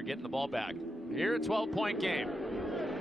they're getting the ball back. Here, a 12-point game.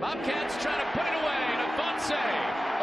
Bobcats trying to put it away, and Ifanse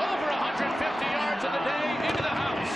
over 150 yards of the day into the house.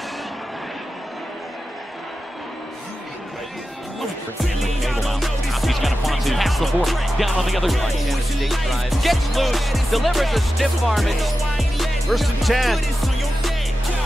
He's got Ifanse past the board, down on the other side. State drive. Gets loose, delivers a stiff arm. and- First and 10.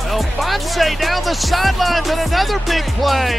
Ifanse down the sidelines and another big play.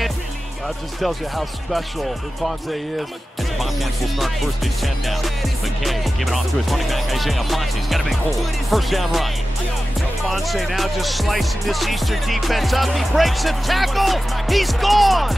That just tells you how special Ifanse is. As the Bobcats will start first and 10 now. McKay will give it off to his running back, Isaiah Ifanse. He's got a big hole. First down run. Ifanse now just slicing this Eastern defense up. He breaks a tackle. He's gone.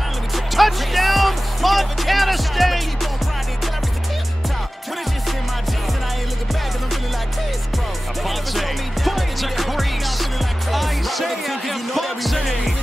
Touchdown, Montana State. Ifanse finds a crease. Isaiah Ifanse